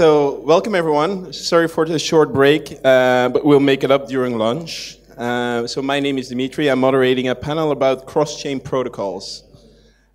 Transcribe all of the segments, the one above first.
So, welcome everyone. Sorry for the short break, uh, but we'll make it up during lunch. Uh, so, my name is Dimitri. I'm moderating a panel about cross chain protocols.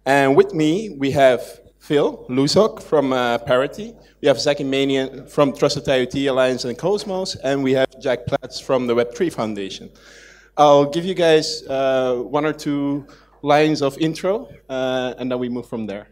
And with me, we have Phil Lucsok from uh, Parity. We have Zaki Manian from Trusted IoT Alliance and Cosmos. And we have Jack Platts from the Web3 Foundation. I'll give you guys uh, one or two lines of intro, uh, and then we move from there.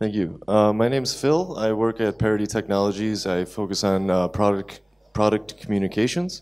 Thank you. Uh, my name's Phil. I work at Parity Technologies. I focus on uh, product product communications.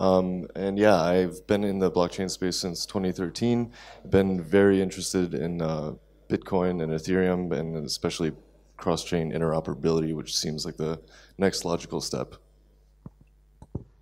Um, and yeah, I've been in the blockchain space since 2013. Been very interested in uh, Bitcoin and Ethereum, and especially cross-chain interoperability, which seems like the next logical step.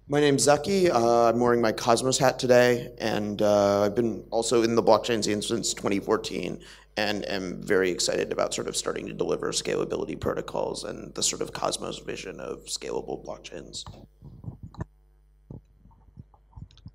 My name's Zaki. Uh, I'm wearing my Cosmos hat today, and uh, I've been also in the blockchain scene since 2014 and am very excited about sort of starting to deliver scalability protocols and the sort of Cosmos vision of scalable blockchains.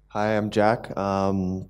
Hi, I'm Jack. Um,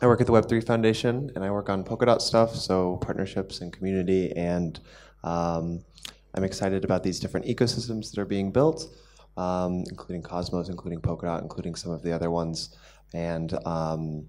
I work at the Web3 Foundation, and I work on Polkadot stuff, so partnerships and community, and um, I'm excited about these different ecosystems that are being built, um, including Cosmos, including Polkadot, including some of the other ones, and um,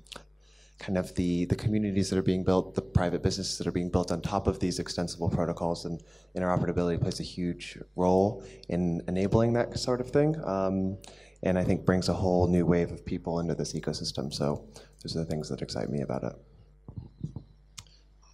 kind of the, the communities that are being built, the private businesses that are being built on top of these extensible protocols, and interoperability plays a huge role in enabling that sort of thing. Um, and I think brings a whole new wave of people into this ecosystem. So those are the things that excite me about it.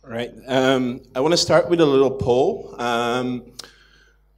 All right. Um, I want to start with a little poll. Um,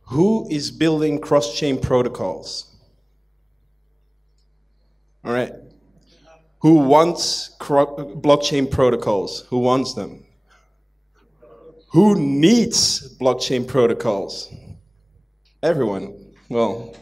who is building cross-chain protocols? All right. Who wants blockchain protocols? Who wants them? Who needs blockchain protocols? Everyone. Well,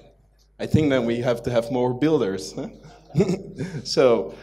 I think that we have to have more builders. Huh? so,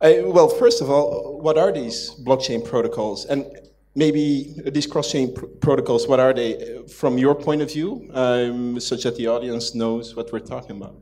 I, well, first of all, what are these blockchain protocols? And maybe these cross-chain pr protocols, what are they from your point of view, um, such that the audience knows what we're talking about?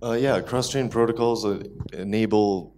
Uh, yeah, cross-chain protocols uh, enable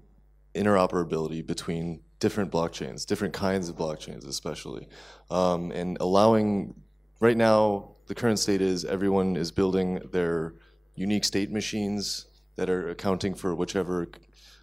interoperability between different blockchains, different kinds of blockchains especially, um, and allowing, right now, the current state is everyone is building their unique state machines that are accounting for whichever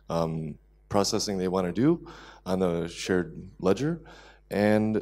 um, processing they want to do on the shared ledger, and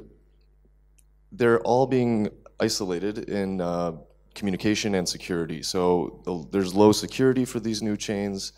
they're all being isolated in uh, communication and security. So there's low security for these new chains,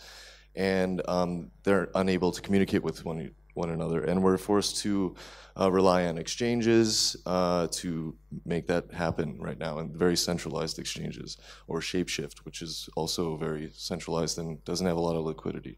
and um, they're unable to communicate with one, one another. And we're forced to uh, rely on exchanges uh, to make that happen right now, and very centralized exchanges, or Shapeshift, which is also very centralized and doesn't have a lot of liquidity.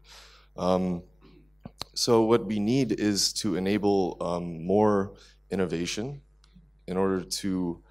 Um, so what we need is to enable um, more innovation in order to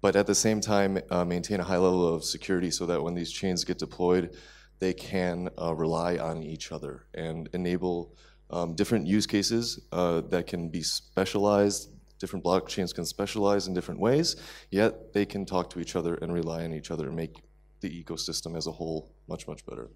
but at the same time uh, maintain a high level of security so that when these chains get deployed, they can uh, rely on each other and enable um, different use cases uh, that can be specialized. Different blockchains can specialize in different ways, yet they can talk to each other and rely on each other and make the ecosystem as a whole much, much better.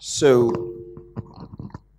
So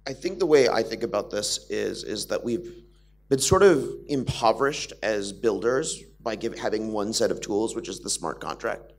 I think the way I think about this is, is that we've been sort of impoverished as builders by give, having one set of tools, which is the smart contract.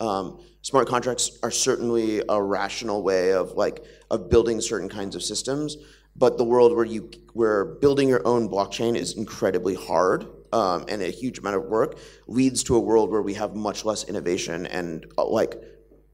Um, smart contracts are certainly a rational way of like of building certain kinds of systems, but the world where you where building your own blockchain is incredibly hard um, and a huge amount of work leads to a world where we have much less innovation and uh, like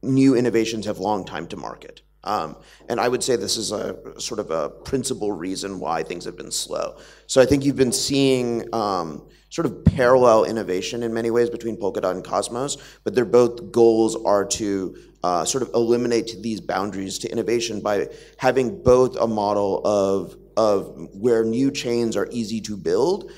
new innovations have long time to market. Um, and I would say this is a sort of a principal reason why things have been slow. So I think you've been seeing um, sort of parallel innovation in many ways between Polkadot and Cosmos, but their both goals are to uh, sort of eliminate these boundaries to innovation by having both a model of of where new chains are easy to build,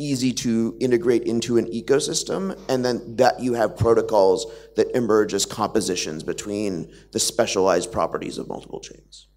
easy to integrate into an ecosystem, and then that you have protocols that emerge as compositions between the specialized properties of multiple chains.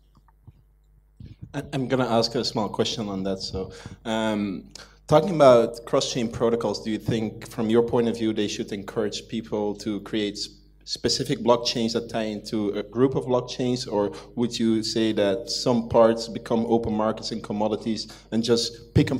I'm going to ask a small question on that. So, um, talking about cross-chain protocols, do you think, from your point of view, they should encourage people to create specific blockchains that tie into a group of blockchains, or would you say that some parts become open markets and commodities and just pick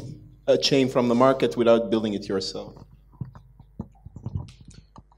a chain from the market without building it yourself?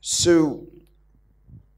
So,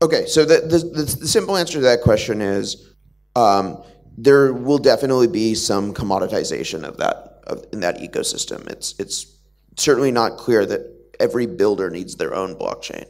okay, so the, the, the, simple answer to that question is um, there will definitely be some commoditization of that of, in that ecosystem. It's it's certainly not clear that every builder needs their own blockchain.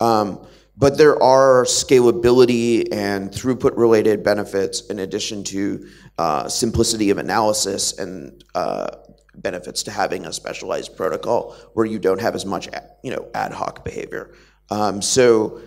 Um, but there are scalability and throughput related benefits in addition to uh, simplicity of analysis and uh, benefits to having a specialized protocol where you don't have as much you know ad hoc behavior. Um, so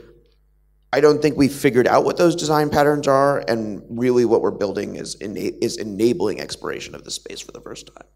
I don't think we've figured out what those design patterns are, and really what we're building is is enabling exploration of the space for the first time.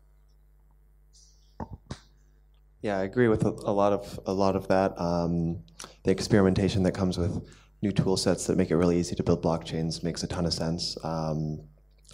Yeah, I agree with a, a lot of a lot of that. Um, the experimentation that comes with new tool sets that make it really easy to build blockchains makes a ton of sense. Um,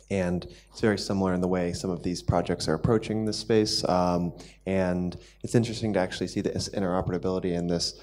and it's very similar in the way some of these projects are approaching this space. Um, and it's interesting to actually see this interoperability and this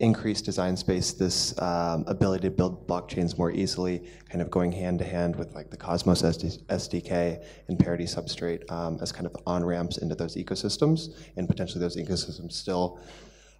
increased design space, this um, ability to build blockchains more easily, kind of going hand to hand with like the Cosmos SD SDK and Parity Substrate um, as kind of on ramps into those ecosystems, and potentially those ecosystems still.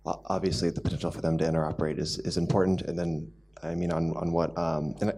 Uh, obviously, the potential for them to interoperate is, is important, and then I mean, on, on what, um, and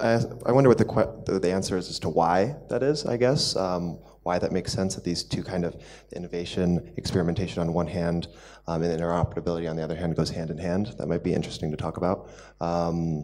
I, I wonder what the, the answer is as to why that is, I guess. Um, why that makes sense that these two kind of innovation, experimentation on one hand, um, and interoperability on the other hand goes hand in hand. That might be interesting to talk about. Um,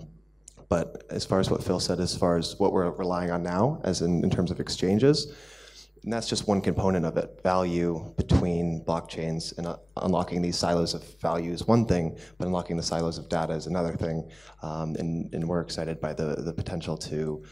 but as far as what Phil said, as far as what we're relying on now, as in, in terms of exchanges, and that's just one component of it. Value between blockchains and uh, unlocking these silos of value is one thing, but unlocking the silos of data is another thing. Um, and, and, we're excited by the, the potential to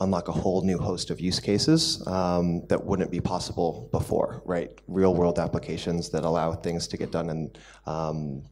unlock a whole new host of use cases um, that wouldn't be possible before, right? Real world applications that allow things to get done um,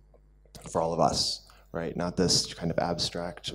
for all of us, right? Not this kind of abstract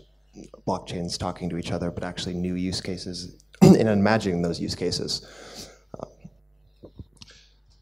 blockchains talking to each other, but actually new use cases and imagining those use cases.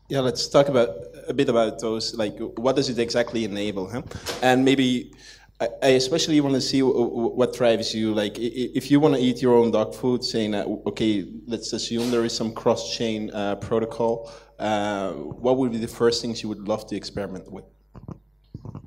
Yeah, let's talk about a bit about those. Like, what does it exactly enable? Huh? And maybe I, especially want to see what drives you. Like, if you want to eat your own dog food, saying that, okay, let's assume there is some cross-chain uh, protocol. Uh, what would be the first things you would love to experiment with?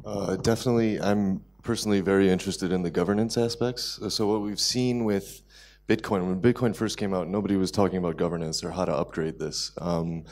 Uh, definitely, I'm personally very interested in the governance aspects. So what we've seen with Bitcoin, when Bitcoin first came out, nobody was talking about governance or how to upgrade this. Um,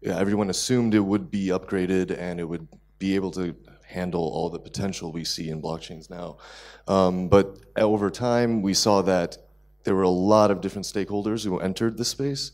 yeah, everyone assumed it would be upgraded and it would be able to handle all the potential we see in blockchains now. Um, but over time, we saw that there were a lot of different stakeholders who entered the space,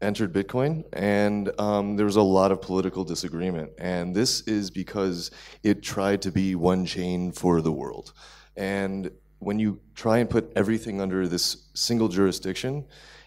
entered Bitcoin, and um, there was a lot of political disagreement. And this is because it tried to be one chain for the world. And when you try and put everything under this single jurisdiction,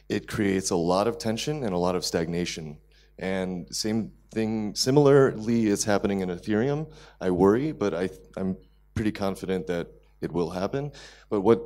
it creates a lot of tension and a lot of stagnation. And same thing, similarly is happening in Ethereum. I worry, but I, I'm pretty confident that it will happen. But what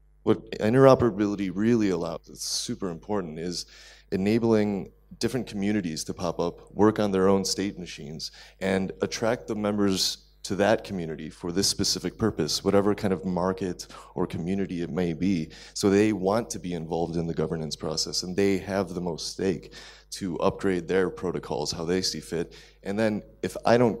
what interoperability really allows, it's super important, is enabling different communities to pop up, work on their own state machines, and attract the members to that community for this specific purpose, whatever kind of market or community it may be. So they want to be involved in the governance process and they have the most stake to upgrade their protocols how they see fit. And then if I don't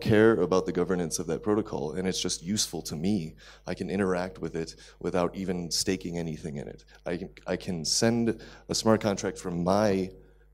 care about the governance of that protocol and it's just useful to me, I can interact with it without even staking anything in it. I can, I can send a smart contract from my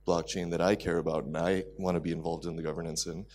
blockchain that I care about and I want to be involved in the governance in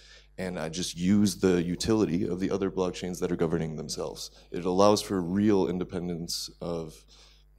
and I just use the utility of the other blockchains that are governing themselves. It allows for real independence of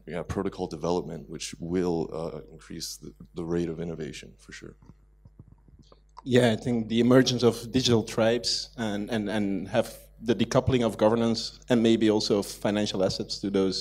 yeah, protocol development, which will uh, increase the, the rate of innovation for sure. Yeah, I think the emergence of digital tribes and, and, and have the decoupling of governance and maybe also of financial assets to those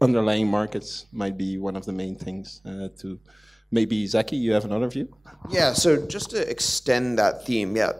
underlying markets might be one of the main things uh, to maybe Zaki, you have another view? Yeah, so just to extend that theme, yeah,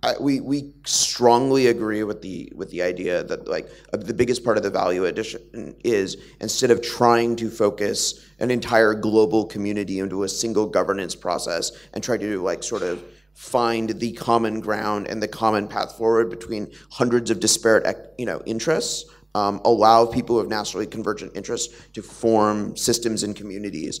I, we we strongly agree with the with the idea that like uh, the biggest part of the value addition is instead of trying to focus an entire global community into a single governance process and try to like sort of find the common ground and the common path forward between hundreds of disparate you know interests um, allow people of naturally convergent interests to form systems and communities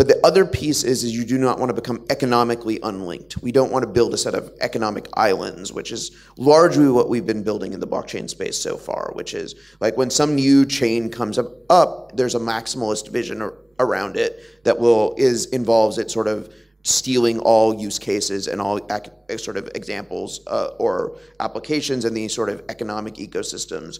But the other piece is, is you do not want to become economically unlinked. We don't want to build a set of economic islands, which is largely what we've been building in the blockchain space so far, which is like when some new chain comes up, up there's a maximalist vision ar- around it that will is involves it sort of stealing all use cases and all ac- sort of examples uh, or applications in these sort of economic ecosystems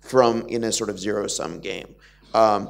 from in a sort of zero sum game. Um,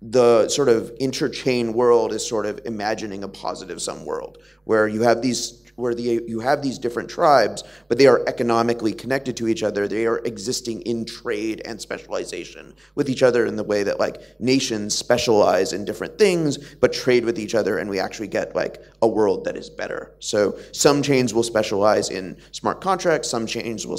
the sort of interchain world is sort of imagining a positive sum world where you have these where the, you have these different tribes, but they are economically connected to each other. They are existing in trade and specialization with each other in the way that like nations specialize in different things, but trade with each other, and we actually get like a world that is better. So some chains will specialize in smart contracts, some chains will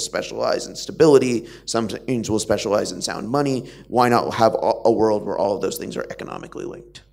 specialize in stability, some chains will specialize in sound money. Why not have a world where all of those things are economically linked?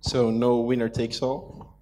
So no winner takes all.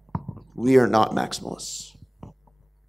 We are not maximalists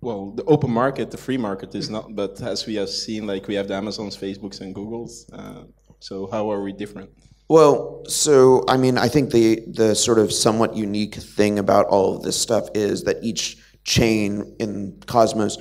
well, the open market, the free market is not, but as we have seen, like we have the Amazons, Facebooks, and Googles. Uh, so how are we different? Well, so I mean, I think the the sort of somewhat unique thing about all of this stuff is that each chain in Cosmos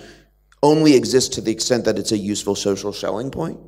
only exists to the extent that it's a useful social Schelling point,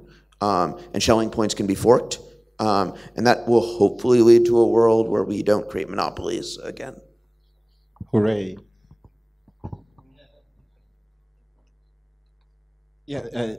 um, and Schelling points can be forked, um, and that will hopefully lead to a world where we don't create monopolies again. Hooray! Yeah, uh,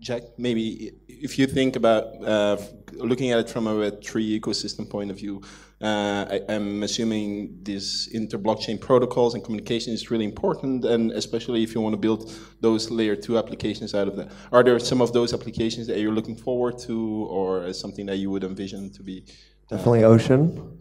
Jack, maybe if you think about uh, looking at it from a Web3 ecosystem point of view, uh, I, am assuming these inter-blockchain protocols and communication is really important, and especially if you want to build those layer two applications out of that. Are there some of those applications that you're looking forward to, or something that you would envision to be? Uh, Definitely Ocean.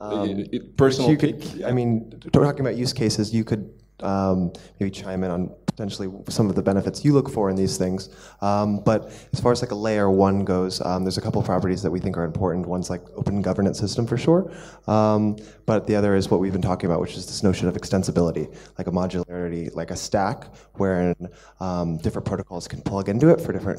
Um, personal. You could, I mean, talking about use cases, you could um, maybe chime in on potentially some of the benefits you look for in these things. Um, but as far as like a layer one goes, um, there's a couple properties that we think are important. One's like open governance system for sure, um, but the other is what we've been talking about, which is this notion of extensibility, like a modularity, like a stack, wherein um, different protocols can plug into it for different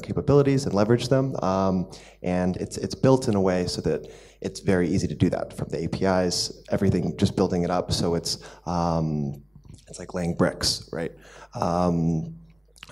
capabilities and leverage them. Um, and it's it's built in a way so that it's very easy to do that from the APIs, everything, just building it up so it's um, it's like laying bricks, right? Um,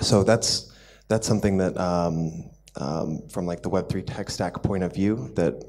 so that's that's something that um, um, from like the Web3 tech stack point of view that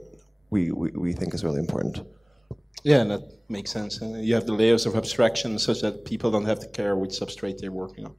we, we, we think is really important. Yeah, and that makes sense. Uh, you have the layers of abstraction such that people don't have to care which substrate they're working on.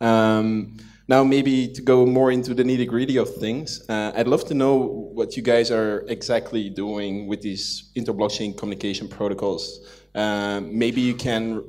Um, now, maybe to go more into the nitty gritty of things, uh, I'd love to know what you guys are exactly doing with these inter-blockchain communication protocols. Um, maybe you can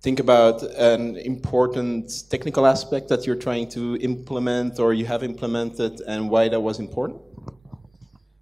think about an important technical aspect that you're trying to implement or you have implemented and why that was important?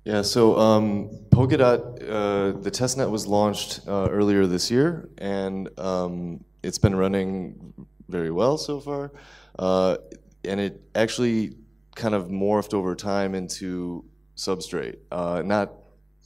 Yeah, so um, Polkadot, uh, the testnet was launched uh, earlier this year, and um, it's been running very well so far. Uh, and it actually kind of morphed over time into Substrate, uh, not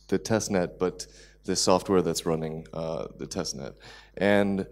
the testnet, but the software that's running uh, the testnet. And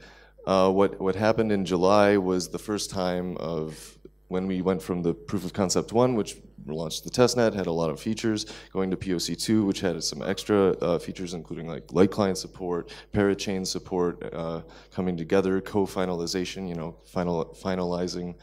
uh, what, what happened in July was the first time of when we went from the proof of concept one, which launched the testnet, had a lot of features, going to POC two, which had some extra uh, features, including like light client support, parachain support, uh, coming together, co-finalization, you know, final, finalizing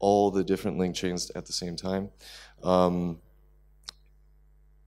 all the different link chains at the same time. Um,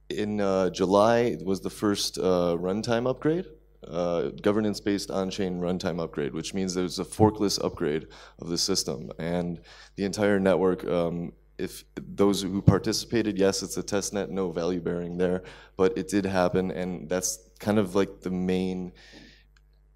in uh, July it was the first uh, runtime upgrade uh, governance-based on-chain runtime upgrade, which means there's a forkless upgrade of the system. And the entire network, um, if those who participated, yes, it's a test net, no value bearing there, but it did happen, and that's kind of like the main,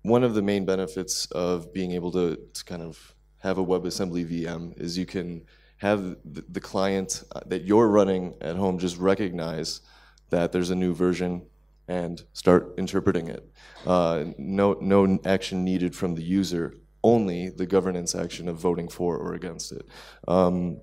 one of the main benefits of being able to, to kind of have a WebAssembly VM is you can have the, the client that you're running at home just recognize that there's a new version and start interpreting it. Uh, no, no action needed from the user, only the governance action of voting for or against it. Um,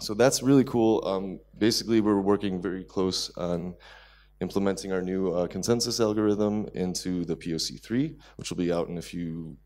so that's really cool. Um, basically, we're working very close on implementing our new uh, consensus algorithm into the POC3, which will be out in a few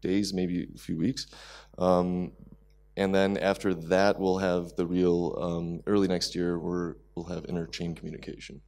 days, maybe a few weeks. Um, and then after that, we'll have the real, um, early next year, we'll have interchain communication.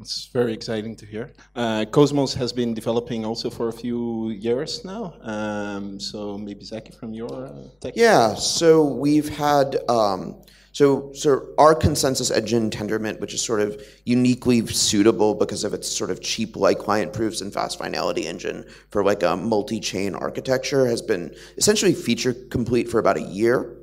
It's very exciting to hear. Uh, Cosmos has been developing also for a few years now. Um, so maybe Zaki from your uh, tech. Yeah, so we've had um, so so our consensus engine Tendermint, which is sort of uniquely suitable because of its sort of cheap like client proofs and fast finality engine for like a multi-chain architecture, has been essentially feature complete for about a year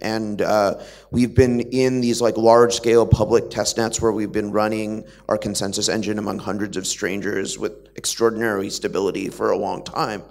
and uh, we've been in these like large scale public test nets where we've been running our consensus engine among hundreds of strangers with extraordinary stability for a long time.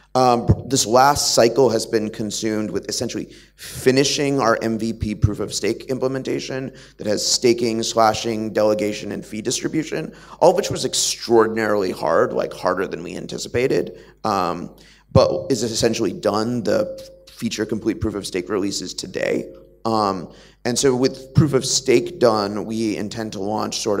Um, this last cycle has been consumed with essentially finishing our MVP proof of stake implementation that has staking, slashing, delegation, and fee distribution, all of which was extraordinarily hard, like harder than we anticipated, um, but is essentially done. The feature complete proof of stake releases today. Um, and so with proof of stake done, we intend to launch sort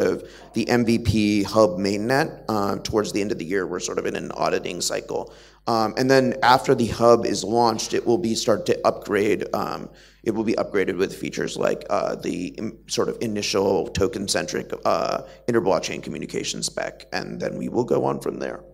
of the MVP hub mainnet uh, towards the end of the year. We're sort of in an auditing cycle. Um, and then after the hub is launched, it will be start to upgrade. Um, it will be upgraded with features like uh, the sort of initial token-centric uh, inter-blockchain communication spec, and then we will go on from there.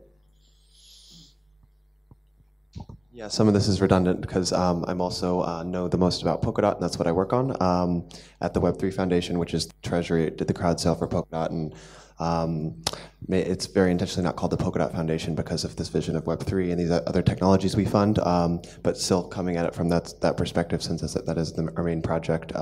Yeah, some of this is redundant because um, I'm also uh, know the most about Polkadot, and that's what I work on um, at the Web3 Foundation, which is Treasury. Did the crowd sale for Polkadot, and um, it's very intentionally not called the Polkadot Foundation because of this vision of Web3 and these other technologies we fund, um, but still coming at it from that that perspective, since that is the, our main project.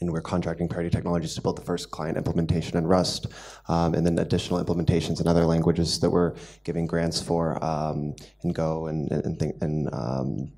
And we're contracting Parity Technologies to build the first client implementation in Rust, um, and then additional implementations in other languages that we're giving grants for um, in Go and and, th- and um,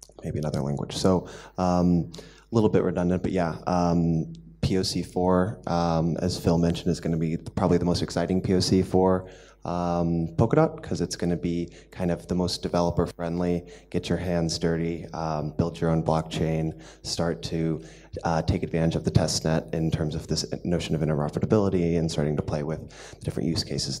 maybe another language. So um, a little bit redundant, but yeah. Um, POC 4, um, as Phil mentioned, is going to be probably the most exciting POC for um, Polkadot because it's going to be kind of the most developer friendly. Get your hands dirty, um, build your own blockchain, start to uh, take advantage of the testnet in terms of this notion of interoperability and starting to play with the different use cases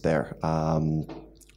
there. Um,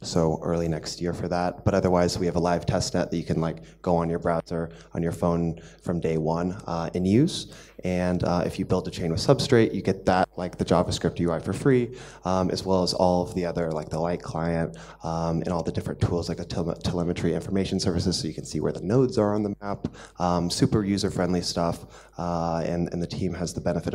so early next year for that. But otherwise, we have a live test net that you can like go on your browser on your phone from day one uh, use. And uh, if you build a chain with Substrate, you get that like the JavaScript UI for free, um, as well as all of the other like the Light client um, and all the different tools like the tele telemetry information services, so you can see where the nodes are on the map. Um, super user-friendly stuff, uh, and and the team has the benefit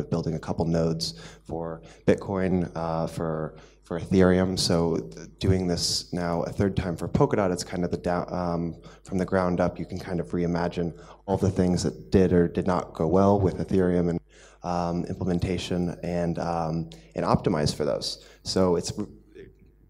of building a couple nodes for Bitcoin uh, for for Ethereum. So doing this now a third time for Polkadot, it's kind of the down, um, from the ground up. You can kind of reimagine all the things that did or did not go well with Ethereum and um, implementation and um, and optimize for those. So it's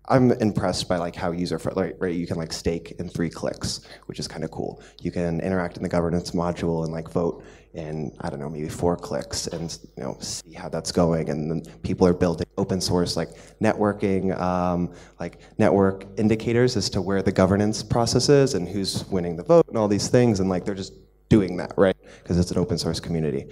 I'm impressed by like how user friendly, right? You can like stake in three clicks, which is kind of cool. You can interact in the governance module and like vote in I don't know maybe four clicks and you know see how that's going. And then people are building open source like networking, um, like network indicators as to where the governance process is and who's winning the vote and all these things. And like they're just doing that, right? Because it's an open source community.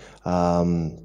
Um,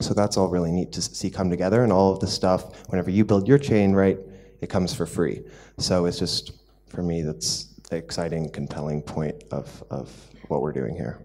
so that's all really neat to see come together. And all of the stuff, whenever you build your chain, right, it comes for free. So it's just, for me, that's the exciting, compelling point of, of what we're doing here.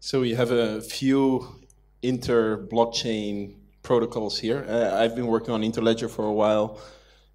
So we have a few inter-blockchain protocols here. Uh, I've been working on Interledger for a while.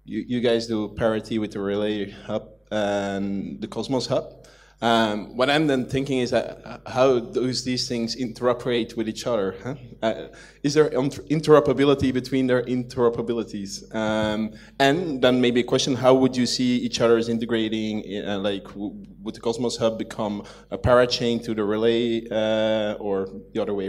You, you guys do parity with the Relay Hub and the Cosmos Hub. Um, what I'm then thinking is uh, how those these things interoperate with each other. Huh? Uh, is there interoperability between their interoperabilities? Um, and then maybe a question: How would you see each other as integrating? Uh, like, would the Cosmos Hub become a parachain to the relay, uh, or the other way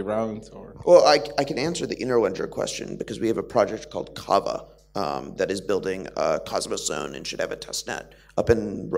around? Or well, I, I can answer the interledger question because we have a project called Kava um, that is building a Cosmos zone and should have a test net up in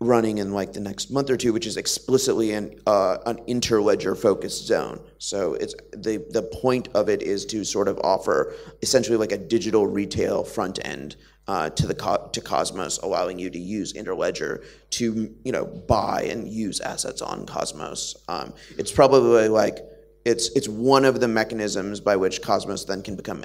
running in like the next month or two, which is explicitly an uh, an interledger focused zone. So it's the the point of it is to sort of offer essentially like a digital retail front end uh, to the to Cosmos, allowing you to use Interledger to you know buy and use assets on Cosmos. Um, it's probably like it's it's one of the mechanisms by which Cosmos then can become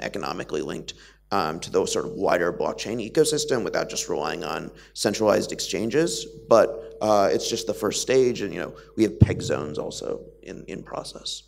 economically linked um, to the sort of wider blockchain ecosystem without just relying on centralized exchanges. But uh, it's just the first stage, and you know we have peg zones also in in process.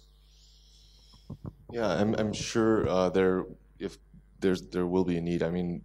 Yeah, I'm I'm sure uh, there if there's there will be a need. I mean,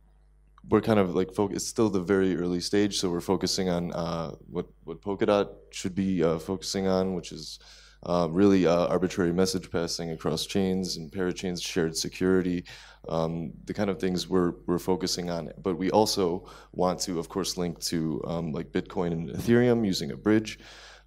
we're kind of like focus. It's still the very early stage, so we're focusing on uh, what what Polkadot should be uh, focusing on, which is uh, really uh, arbitrary message passing across chains and parachains, shared security, um, the kind of things we're we're focusing on. But we also want to, of course, link to um, like Bitcoin and Ethereum using a bridge.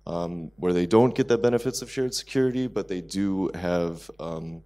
Um, where they don't get the benefits of shared security, but they do have um,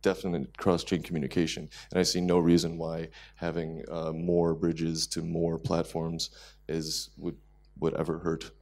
definite cross-chain communication. And I see no reason why having uh, more bridges to more platforms is would would ever hurt.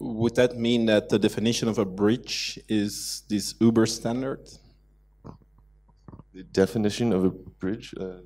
Would that mean that the definition of a bridge is this Uber standard? The definition of a bridge. Uh,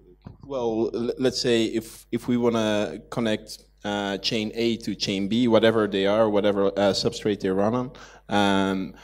well, let's say if if we want to connect uh, chain A to chain B, whatever they are, whatever uh, substrate they run on. Um,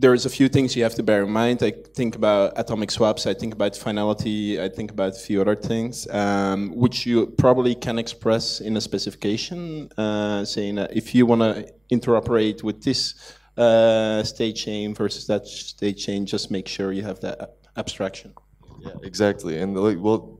there's a few things you have to bear in mind. I think about atomic swaps, I think about finality, I think about a few other things, um, which you probably can express in a specification, uh, saying that if you want to interoperate with this uh, state chain versus that state chain, just make sure you have that abstraction. Yeah, exactly. And like, well,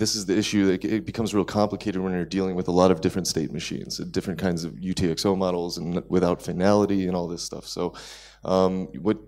this is the issue. That it becomes real complicated when you're dealing with a lot of different state machines, different kinds of UTXO models, and without finality and all this stuff. So, um, what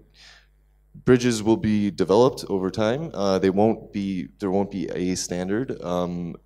bridges will be developed over time. Uh, they won't be. There won't be a standard. Um,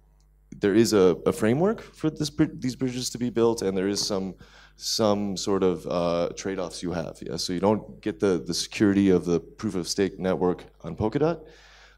there is a, a, framework for this, these bridges to be built, and there is some some sort of uh, trade-offs you have. Yeah, so you don't get the the security of the proof of stake network on Polkadot.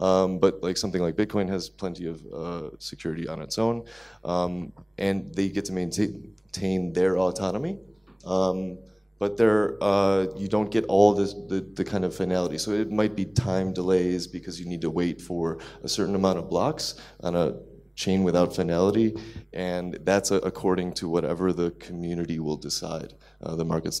Um, but like something like Bitcoin has plenty of uh, security on its own, um, and they get to maintain their autonomy. Um, but there, uh, you don't get all this, the, the kind of finality. So it might be time delays because you need to wait for a certain amount of blocks on a chain without finality, and that's a, according to whatever the community will decide. Uh, the markets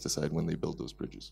decide when they build those bridges.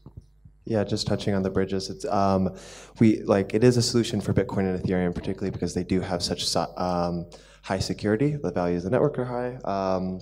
Yeah, just touching on the bridges, it's um, we like it is a solution for Bitcoin and Ethereum, particularly because they do have such um, high security. The values of the network are high. Um,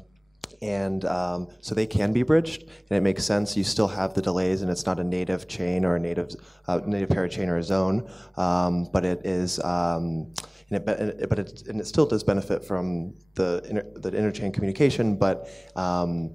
and um, so they can be bridged, and it makes sense. You still have the delays, and it's not a native chain or a native uh, native parachain or a zone, um, but it is. Um, and it, but it, and it still does benefit from the inter, the interchain communication, but um,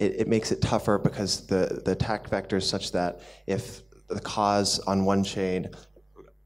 it, it makes it tougher because the, the attack vector is such that if the cause on one chain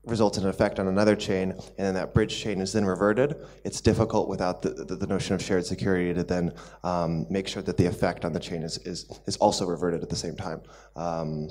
results in an effect on another chain, and then that bridge chain is then reverted, it's difficult without the, the, the notion of shared security to then um, make sure that the effect on the chain is, is, is also reverted at the same time. Um,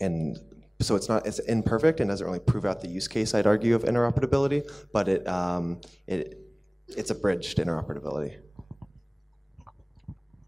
and so it's not it's imperfect and doesn't really prove out the use case, I'd argue, of interoperability, but it, um, it it's a bridged interoperability.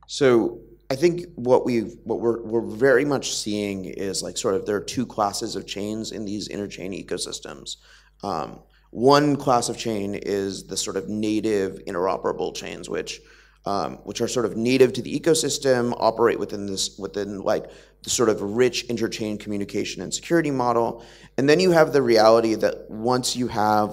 So I think what we've what we're we're very much seeing is like sort of there are two classes of chains in these interchain ecosystems. Um, one class of chain is the sort of native interoperable chains, which um, which are sort of native to the ecosystem, operate within this within like sort of rich interchain communication and security model. And then you have the reality that once you have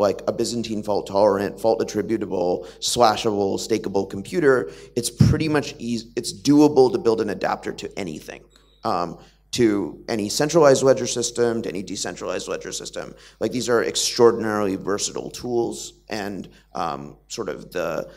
like a Byzantine fault tolerant, fault attributable, slashable, stakeable computer, it's pretty much easy, it's doable to build an adapter to anything. Um, to any centralized ledger system, to any decentralized ledger system. Like these are extraordinarily versatile tools and um, sort of the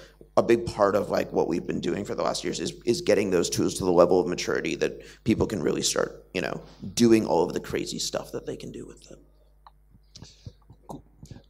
a big part of like what we've been doing for the last years is is getting those tools to the level of maturity that people can really start, you know, doing all of the crazy stuff that they can do with them.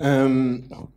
Um,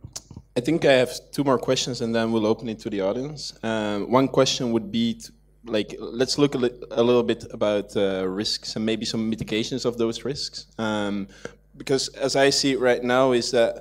I think I have two more questions, and then we'll open it to the audience. Um, one question would be, to, like, let's look a, li a little bit about uh, risks and maybe some mitigations of those risks. Um, because as I see it right now, is that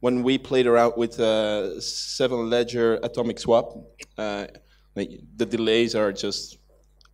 when we played around with uh, seven ledger atomic swap, uh, the delays are just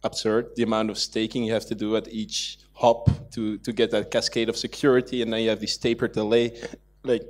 absurd. The amount of staking you have to do at each hop to, to get that cascade of security, and then you have this tapered delay. Like,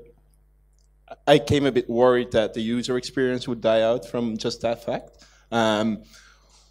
I came a bit worried that the user experience would die out from just that fact. Um,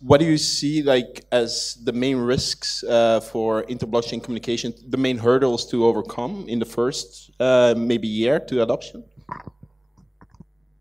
what do you see like as the main risks uh, for inter-blockchain communication, the main hurdles to overcome in the first uh, maybe year to adoption?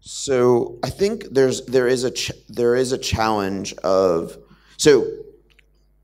So I think there's there is a there is a challenge of so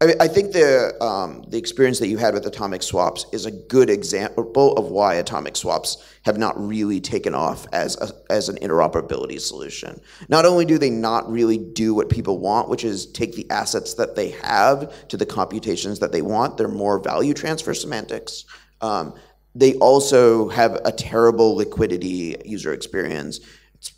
I, I think the um, the experience that you had with atomic swaps is a good example of why atomic swaps have not really taken off as a, as an interoperability solution. Not only do they not really do what people want, which is take the assets that they have to the computations that they want, they're more value transfer semantics. Um, they also have a terrible liquidity user experience. It's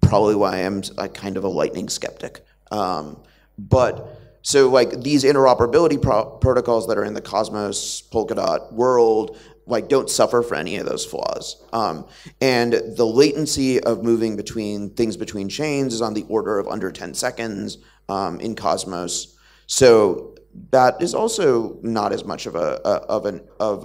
probably why I'm a kind of a lightning skeptic. Um, but so like these interoperability pro protocols that are in the Cosmos Polkadot world, like don't suffer for any of those flaws. Um, and the latency of moving between things between chains is on the order of under 10 seconds um, in Cosmos. So that is also not as much of a, a of an of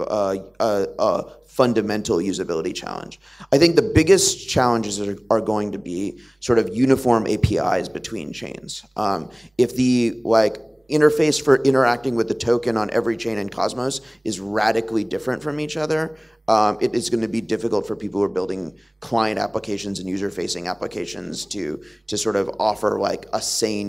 a, a, a, fundamental usability challenge. I think the biggest challenges are, are, going to be sort of uniform APIs between chains. Um, if the like interface for interacting with the token on every chain in Cosmos is radically different from each other, um, it is going to be difficult for people who are building client applications and user-facing applications to to sort of offer like a sane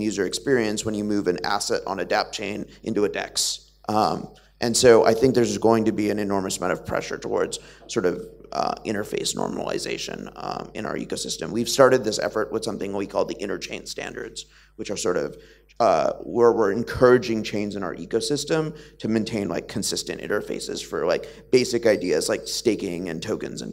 user experience when you move an asset on a DApp chain into a DEX. Um, and so I think there's going to be an enormous amount of pressure towards sort of uh, interface normalization um, in our ecosystem. We've started this effort with something we call the interchain standards, which are sort of uh, where we're encouraging chains in our ecosystem to maintain like consistent interfaces for like basic ideas like staking and tokens and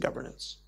governance.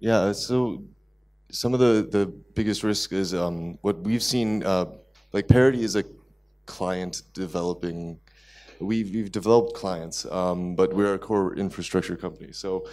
Yeah, so some of the, the biggest risk is um, what we've seen, uh, like Parity is a client developing we've, we've developed clients, um, but we're a core infrastructure company. So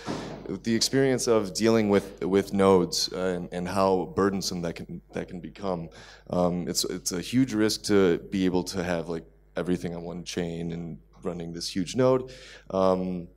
the experience of dealing with with nodes and, and how burdensome that can that can become, um, it's it's a huge risk to be able to have like everything on one chain and running this huge node. Um,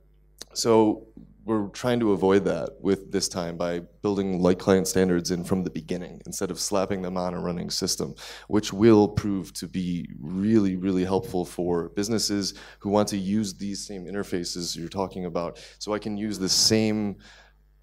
so we're trying to avoid that with this time by building light client standards in from the beginning instead of slapping them on a running system, which will prove to be really, really helpful for businesses who want to use these same interfaces you're talking about. So I can use the same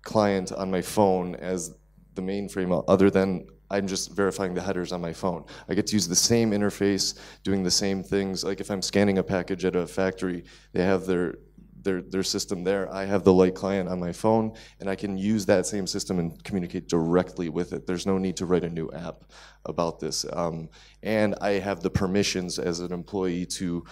client on my phone as the mainframe other than I'm just verifying the headers on my phone. I get to use the same interface, doing the same things. Like if I'm scanning a package at a factory, they have their their, their system there. I have the light client on my phone, and I can use that same system and communicate directly with it. There's no need to write a new app about this. Um, and I have the permissions as an employee to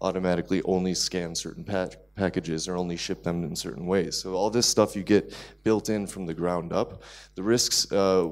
automatically only scan certain pa packages or only ship them in certain ways. So all this stuff you get built in from the ground up. The risks, uh,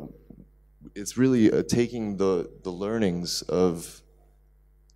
it's really uh, taking the, the learnings of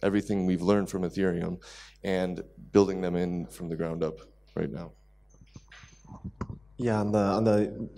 everything we've learned from Ethereum and building them in from the ground up right now. Yeah, on the on the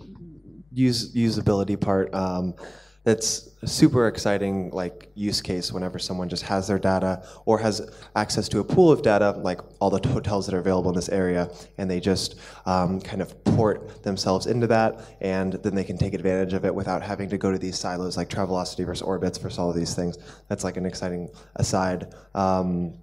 use usability part, um, that's a super exciting like use case whenever someone just has their data or has access to a pool of data, like all the hotels that are available in this area, and they just um, kind of port themselves into that, and then they can take advantage of it without having to go to these silos like Travelocity versus Orbitz versus all of these things. That's like an exciting aside. Um,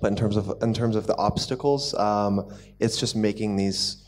but in terms of in terms of the obstacles, um, it's just making these.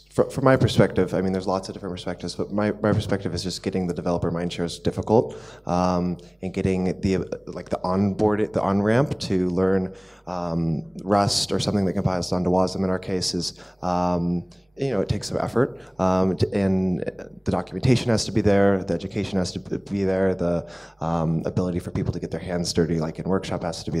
From my perspective, I mean, there's lots of different perspectives, but my, my perspective is just getting the developer mindshare is difficult, um, and getting the like the onboard the on ramp to learn um, Rust or something that compiles onto WASM in our case is um, you know, it takes some effort, um, and the documentation has to be there, the education has to be there, the um, ability for people to get their hands dirty, like in workshop, has to be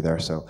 there. So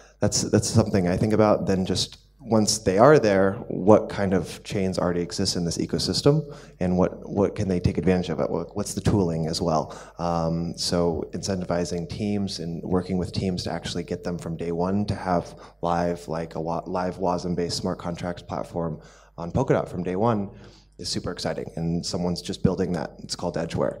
that's that's something I think about. Then just once they are there, what kind of chains already exist in this ecosystem, and what what can they take advantage of it? what's the tooling as well? Um, so incentivizing teams and working with teams to actually get them from day one to have live like a live WASM-based smart contracts platform on Polkadot from day one is super exciting, and someone's just building that. It's called Edgeware.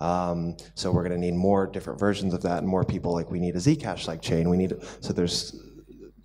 Um, so we're going to need more different versions of that, and more people. Like we need a Zcash like chain. We need so there's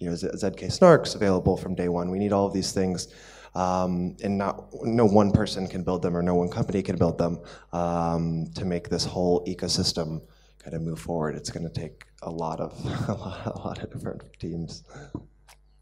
you know, ZK snarks available from day one. We need all of these things. Um, and not no one person can build them or no one company can build them um, to make this whole ecosystem kind of move forward. It's going to take a lot of a lot, a lot of different teams.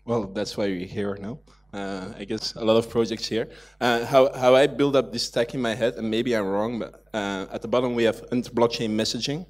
Well, that's why we're here now. Uh, I guess a lot of projects here. Uh, how, how I build up this stack in my head, and maybe I'm wrong, but uh, at the bottom we have blockchain messaging,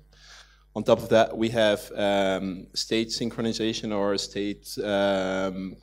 On top of that, we have um, state synchronization or state um,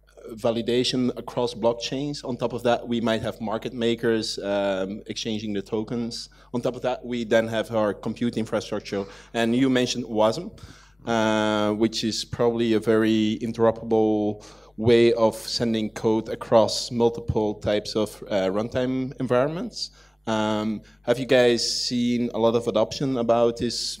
validation across blockchains. On top of that, we might have market makers um, exchanging the tokens. On top of that, we then have our compute infrastructure. And you mentioned WASM, uh, which is probably a very interoperable way of sending code across multiple types of uh, runtime environments. Um, have you guys seen a lot of adoption about this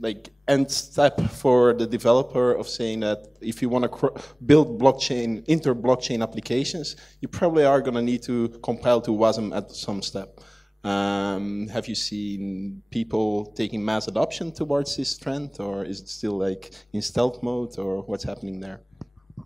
like end step for the developer of saying that if you want to build blockchain, inter-blockchain applications, you probably are going to need to compile to WASM at some step. Um, have you seen people taking mass adoption towards this trend, or is it still like in stealth mode, or what's happening there?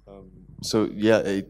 Um, so yeah, it,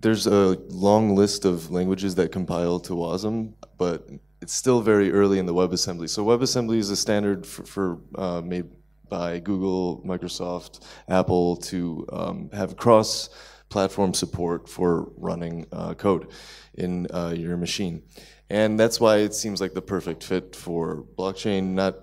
there's a long list of languages that compile to WASM, but it's still very early in the WebAssembly. So WebAssembly is a standard for, for uh, made by Google, Microsoft, Apple to um, have cross-platform support for running uh, code in uh, your machine. And that's why it seems like the perfect fit for blockchain. Not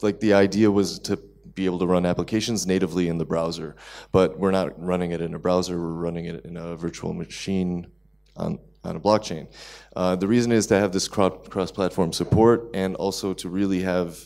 like the idea was to be able to run applications natively in the browser, but we're not running it in a browser. We're running it in a virtual machine on on a blockchain. Uh, the reason is to have this cross-platform support and also to really have,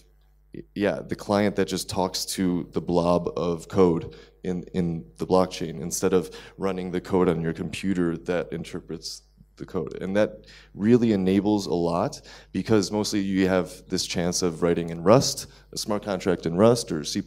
yeah, the client that just talks to the blob of code in, in the blockchain instead of running the code on your computer that interprets the code. And that really enables a lot because mostly you have this chance of writing in Rust, a smart contract in Rust or C++,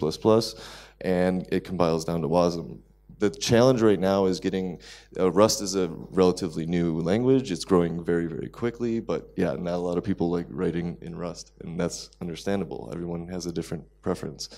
and it compiles down to WASM the challenge right now is getting uh, Rust is a relatively new language. It's growing very, very quickly, but yeah, not a lot of people like writing in Rust, and that's understandable. Everyone has a different preference.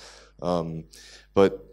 Um, but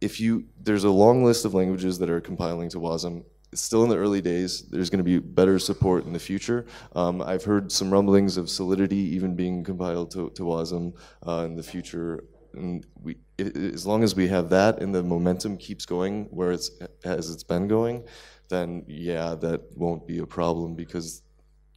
if you, there's a long list of languages that are compiling to WASM. It's still in the early days. There's going to be better support in the future. Um, I've heard some rumblings of Solidity even being compiled to, to WASM uh, in the future and we, as long as we have that and the momentum keeps going where it's as it's been going, then yeah, that won't be a problem because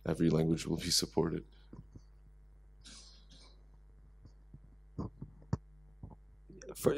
every language will be supported.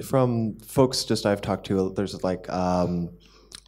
From folks just I've talked to, there's like um,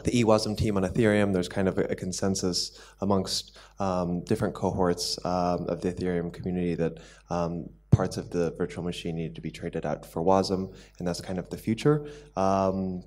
the eWASM team on Ethereum. There's kind of a, a consensus amongst um, different cohorts um, of the Ethereum community that um, parts of the virtual machine need to be traded out for WASM, and that's kind of the future. Um,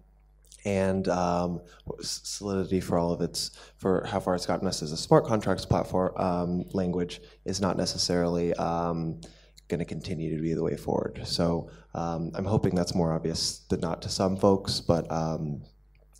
and um, Solidity for all of its, for how far it's gotten us as a smart contracts platform um, language is not necessarily um, going to continue to be the way forward. So um, I'm hoping that's more obvious than not to some folks, but um,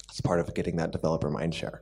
it's part of getting that developer mindshare.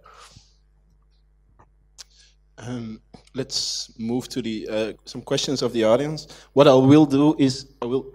Let's move to the uh, some questions of the audience. What I will do is I will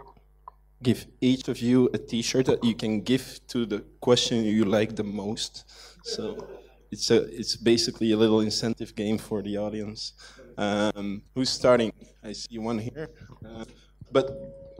give each of you a T-shirt that you can give to the question you like the most. So it's a it's basically a little incentive game for the audience. Um, who's starting? I see one here, uh, but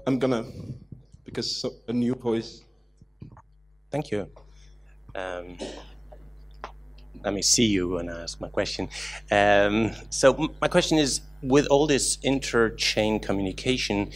I'm gonna because a new voice. Thank you. Um, let me see you and ask my question. Um, so my question is, with all this inter-chain communication,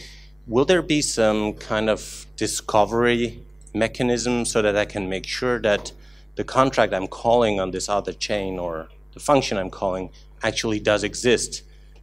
will there be some kind of discovery mechanism so that I can make sure that the contract I'm calling on this other chain or the function I'm calling actually does exist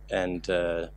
and uh,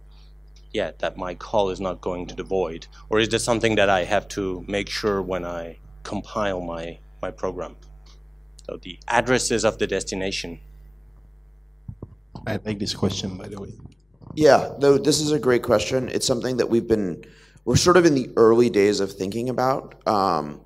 yeah, that my call is not going to the void? Or is there something that I have to make sure when I compile my, my program? So the addresses of the destination. I like this question, by the way. Yeah, though this is a great question. It's something that we've been, we're sort of in the early days of thinking about. Um,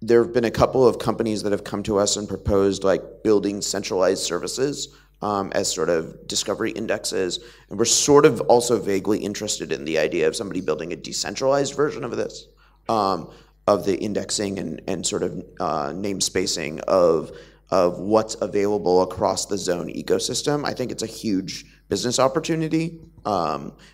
there have been a couple of companies that have come to us and proposed like building centralized services um, as sort of discovery indexes. And we're sort of also vaguely interested in the idea of somebody building a decentralized version of this. Um, of the indexing and, and sort of uh, name spacing of of what's available across the zone ecosystem. I think it's a huge business opportunity um,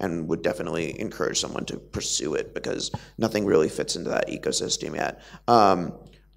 and would definitely encourage someone to pursue it because nothing really fits into that ecosystem yet. Um,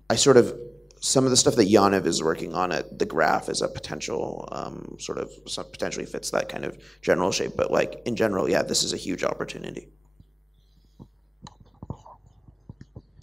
I sort of some of the stuff that Yaniv is working on at the graph is a potential um, sort of potentially fits that kind of general shape. But like in general, yeah, this is a huge opportunity.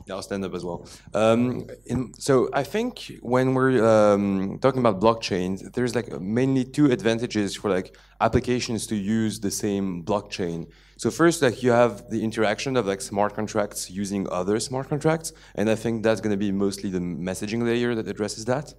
Yeah, I'll stand up as well. Um, in, so I think when we're um, talking about blockchains, there's like mainly two advantages for like applications to use the same blockchain. So first, like you have the interaction of like smart contracts using other smart contracts, and I think that's going to be mostly the messaging layer that addresses that.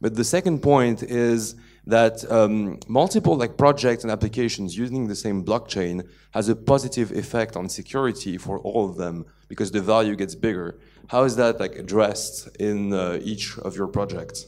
But the second point is that um, multiple like projects and applications using the same blockchain has a positive effect on security for all of them because the value gets bigger. How is that like addressed in uh, each of your projects?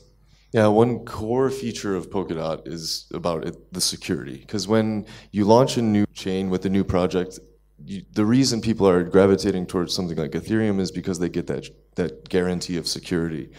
Yeah, one core feature of Polkadot is about it, the security. Because when you launch a new chain with a new project, you, the reason people are gravitating towards something like Ethereum is because they get that that guarantee of security.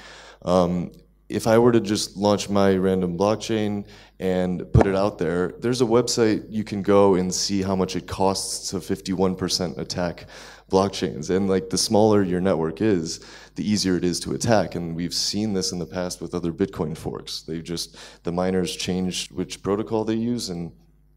Um, if I were to just launch my random blockchain and put it out there, there's a website you can go and see how much it costs to 51% attack blockchains. And like the smaller your network is, the easier it is to attack. And we've seen this in the past with other Bitcoin forks. They've just, the miners change which protocol they use and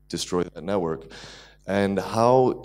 destroy that network. And how,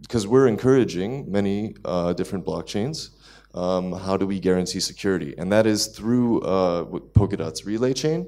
because we're encouraging many uh, different blockchains um, how do we guarantee security? And that is through uh, Polkadot's relay chain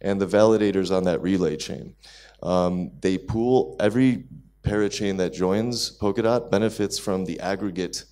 and the validators on that relay chain. Um, they pool every parachain that joins Polkadot benefits from the aggregate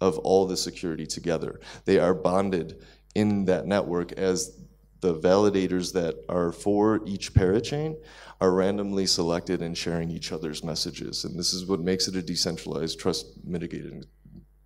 of all the security together. They are bonded in that network as the validators that are for each parachain are randomly selected and sharing each other's messages. And this is what makes it a decentralized trust mitigated,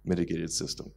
mitigated system.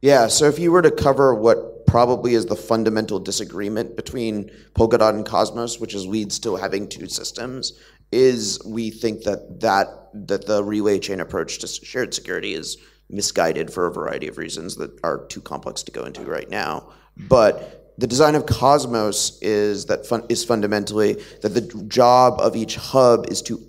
Yeah, so if you were to cover what probably is the fundamental disagreement between Polkadot and Cosmos, which is leads to having two systems, is we think that that that the relay chain approach to shared security is misguided for a variety of reasons that are too complex to go into right now. But the design of Cosmos is that fun, is fundamentally that the job of each hub is to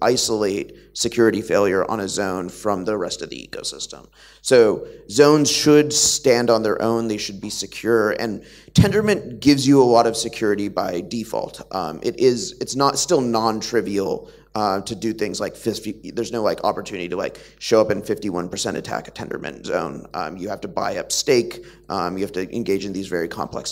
isolate security failure on a zone from the rest of the ecosystem. So zones should stand on their own; they should be secure. And Tendermint gives you a lot of security by default. Um, it is it's not still non-trivial uh, to do things like 50, there's no like opportunity to like show up in 51% attack a Tendermint zone. Um, you have to buy up stake. Um, you have to engage in these very complex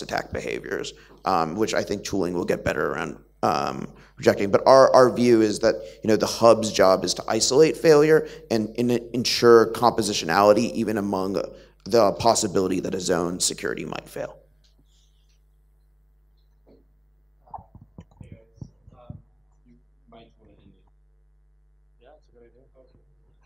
attack behaviors, um, which I think tooling will get better around um, rejecting. But our, our view is that you know the hub's job is to isolate failure and in, ensure compositionality even among the possibility that a zone security might fail.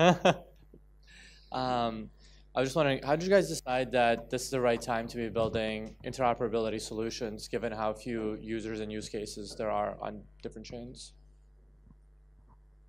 um, I was just wondering, how did you guys decide that this is the right time to be building interoperability solutions, given how few users and use cases there are on different chains?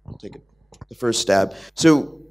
I'll take it. The first stab. So,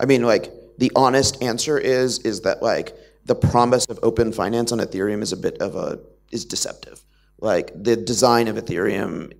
I mean, like the honest answer is is that like the promise of open finance on Ethereum is a bit of a is deceptive. Like the design of Ethereum,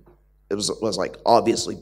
it was was like obviously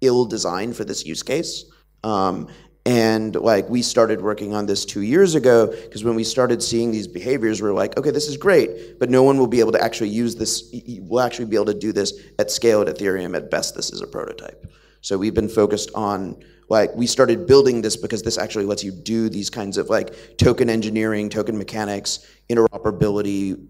ill designed for this use case. Um, and like we started working on this two years ago because when we started seeing these behaviors, we are like, okay, this is great, but no one will be able to actually use this. Will actually be able to do this at scale at Ethereum. At best, this is a prototype. So we've been focused on like we started building this because this actually lets you do these kinds of like token engineering, token mechanics, interoperability,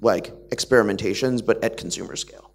like experimentations, but at consumer scale.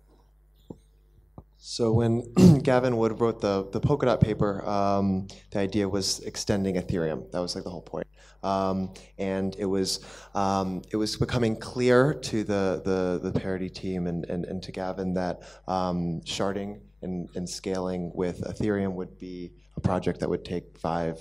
So when Gavin Wood wrote the, the Polkadot paper, um, the idea was extending Ethereum. That was like the whole point. Um, and it was um, it was becoming clear to the the, the Parity team and, and, and to Gavin that um, sharding and, and scaling with Ethereum would be a project that would take five,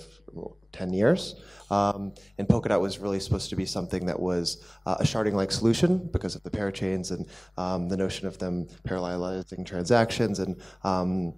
ten years. Um, and Polkadot was really supposed to be something that was uh, a sharding-like solution because of the parachains and um, the notion of them parallelizing transactions and um,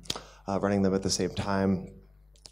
uh, running them at the same time.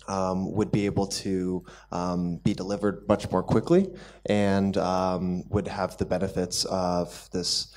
Um, would be able to um, be delivered much more quickly and um, would have the benefits of this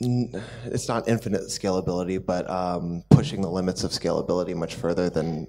it's not infinite scalability, but pushing the limits of scalability much further than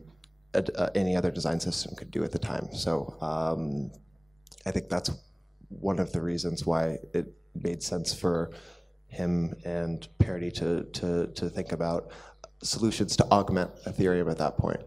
uh, any other design system could do at the time. So um, I think that's one of the reasons why it made sense for him and Parity to, to, to think about solutions to augment Ethereum at that point.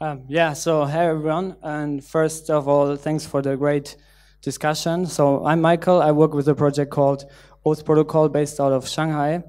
Um, yeah, so hey everyone, and first of all, thanks for the great discussion. So I'm Michael, I work with a project called Oath Protocol based out of Shanghai.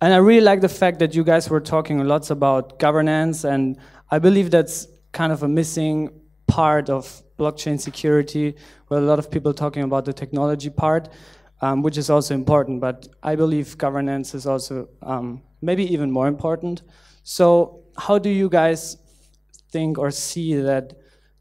And I really like the fact that you guys were talking lots about governance, and I believe that's kind of a missing part of blockchain security, where a lot of people talking about the technology part, um, which is also important, but I believe governance is also um, maybe even more important. So how do you guys think or see that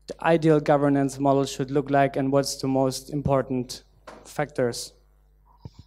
the ideal governance model should look like and what's the most important factors?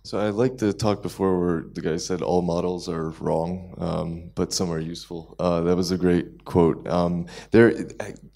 So I like the talk before where the guy said all models are wrong, um, but some are useful. Uh, that was a great quote. Um, there,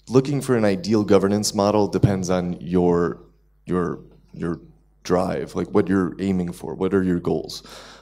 looking for an ideal governance model depends on your your your drive, like what you're aiming for, what are your goals,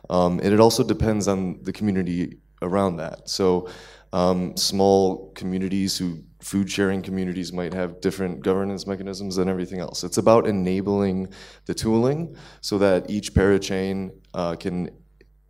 um, and it also depends on the community around that. So um, small communities who food sharing communities might have different governance mechanisms than everything else. It's about enabling the tooling so that each parachain uh, can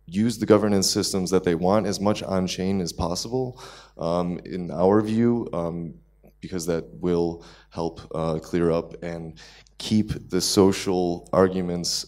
use the governance systems that they want as much on chain as possible. Um, in our view, um, because that will help uh, clear up and keep the social arguments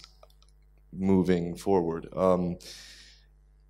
moving forward. Um,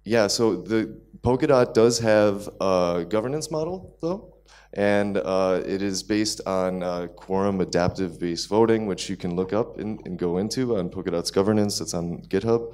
yeah, so the Polkadot does have a governance model, though, and uh, it is based on uh, quorum adaptive based voting, which you can look up and, and, go into on Polkadot's governance. It's on GitHub.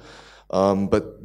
Um, but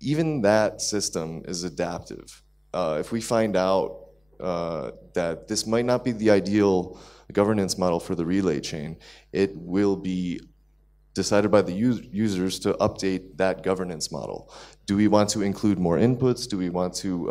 even that system is adaptive. Uh, if we find out uh, that this might not be the ideal governance model for the relay chain, it will be decided by the users to update that governance model. Do we want to include more inputs? Do we want to,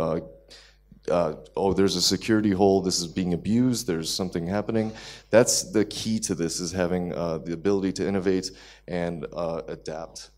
uh, oh, there's a security hole, this is being abused, there's something happening. That's the key to this, is having uh, the ability to innovate and uh, adapt.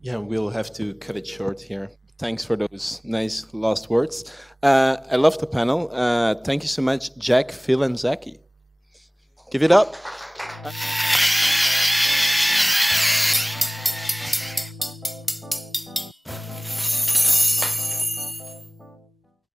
Yeah, we'll have to cut it short here. Thanks for those nice last words. Uh, I love the panel. Uh, thank you so much, Jack, Phil, and Zaki. Give it up.